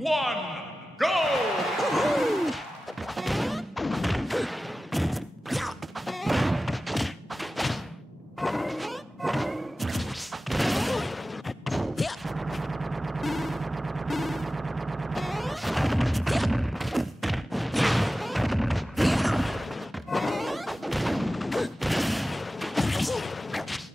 One,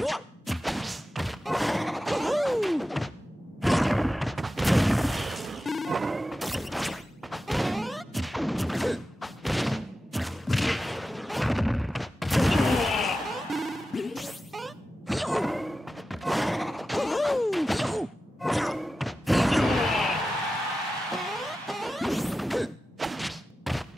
What?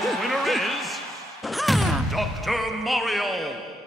The winner is Dr. Mario!